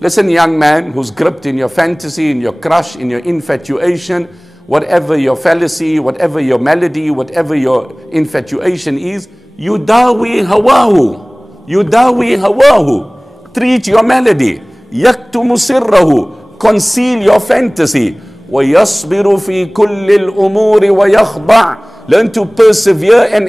Listen, young man who's gripped in your fantasy, in your crush, in your infatuation, whatever your fallacy, whatever your melody, whatever your infatuation is, yudawi hawahu. Yudawi hawahu. Treat your melody. Yaktumu sirrahu. Conceal your fantasy. ويصبر في كل الأمور ويخضع Learn to persevere and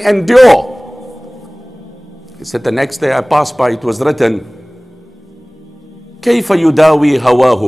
endure. He said the next day I passed by, it was written, كيف يداوي هواه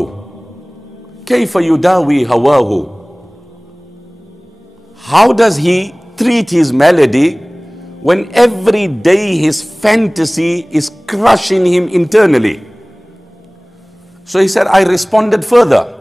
كيف يداوي هواه How does he treat his melody when every day his fantasy is crushing him internally? So he said, I responded further.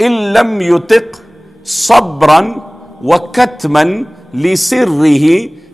إن لم يطق صبرا وكتما لسره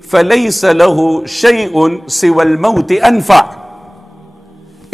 فليس له شيء سوى الموت أنفع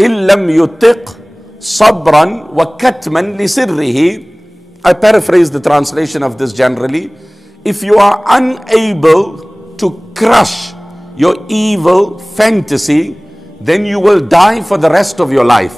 إن لم يطق صبرا وكتما لسره I paraphrase the translation of this generally. If you are unable to crush your evil fantasy, then you will die for the rest of your life.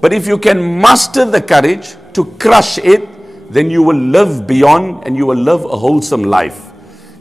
But if you can muster the courage to crush it, then you will live beyond and you will live a wholesome life.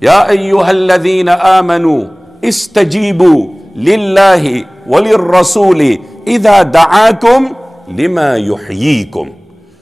يا أيها الذين آمنوا استجيبوا لله وللرسول إذا دعاكم lima yuhyikum.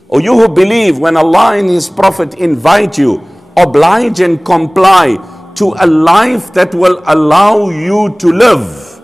Or you who believe when Allah and His Prophet invite you, oblige and comply to a life that will allow you to live.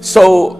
So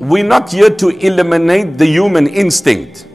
we're not here to eliminate the human instinct,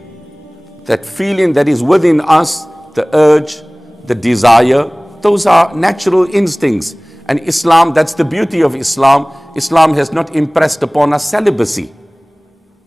that feeling that is within us, the urge, the desire. Those are natural instincts And Islam, that's the beauty of Islam. Islam has not impressed upon us celibacy.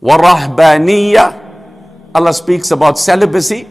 Warahbaniya, Allah speaks about celibacy,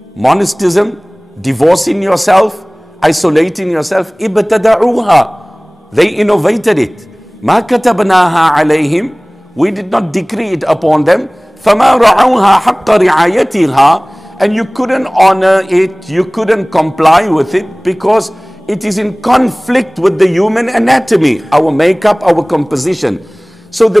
monasticism, divorcing yourself, isolating yourself. Ibtada'uha. They innovated it. ما كتبناها عليهم we did not decree it upon them. فَمَا رَعَوْهَا حَقَّ رِعَايَتِهَا And you couldn't honor it, you couldn't comply with it because it is in conflict with the human anatomy, our makeup, our composition. So the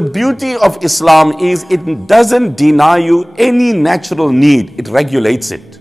beauty of Islam is it doesn't deny you any natural need, it regulates it.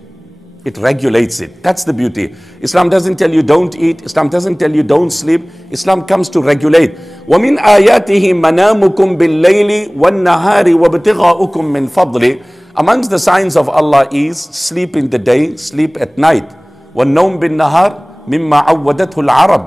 It regulates it. That's the beauty. Islam doesn't tell you don't eat. Islam doesn't tell you don't sleep. Islam comes to regulate. وَمِنْ آيَاتِهِ مَنَامُكُمْ بِاللَّيْلِ وَالنَّهَارِ وَابْتِغَاؤُكُمْ مِنْ فَضْلِ Amongst the signs of Allah is sleep in the day, sleep at night. وَالنَّوْمْ بِالنَّهَارِ مِمَّا عَوَّدَتْهُ الْعَرَبِ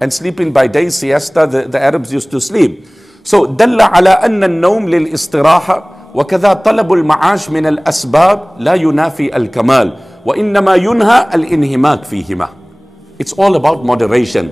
And sleeping by day, siesta, the, the Arabs used to sleep. So, دل على أن النوم للاستراحة وكذا طلب المعاش من الأسباب لا ينافي الكمال وإنما ينهى الانهماك فيهما It's all about moderation.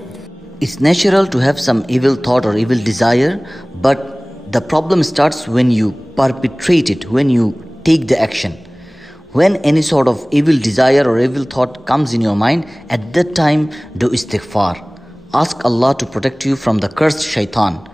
It's natural to have some evil thought or evil desire, but the problem starts when you perpetrate it, when you take the action. When any sort of evil desire or evil thought comes in your mind, at that time do istighfar. Ask Allah to protect you from the cursed shaitan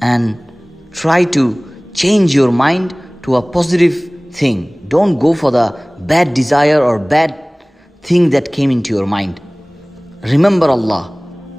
and try to change your mind to a positive thing. Don't go for the bad desire or bad thing that came into your mind. Remember Allah.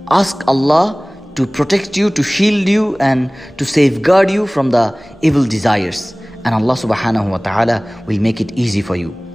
Ask Allah to protect you, to shield you, and to safeguard you from the evil desires. And Allah subhanahu wa ta'ala will make it easy for you.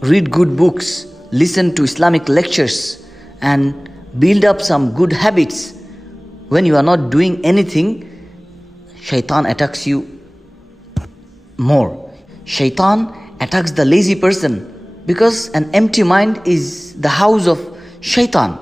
Read good books, listen to Islamic lectures, and build up some good habits. When you are not doing anything, shaitan attacks you more. Shaitan attacks the lazy person because an empty mind is the house of shaitan.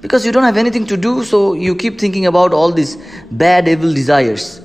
Because you don't have anything to do, so you keep thinking about all these bad, evil desires.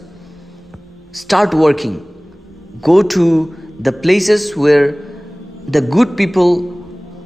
Start working. Go to the places where the good people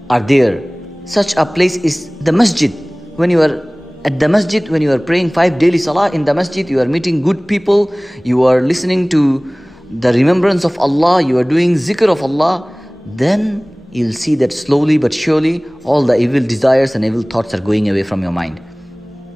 are there. Such a place is the masjid. When you are at the masjid, when you are praying five daily salah in the masjid, you are meeting good people, you are listening to the remembrance of Allah, you are doing zikr of Allah, then you'll see that slowly but surely all the evil desires and evil thoughts are going away from your mind.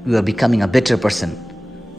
You are becoming a better person.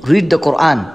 Read the Quran,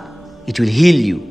it will heal you.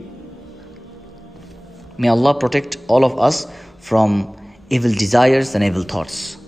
May Allah protect all of us from evil desires and evil thoughts.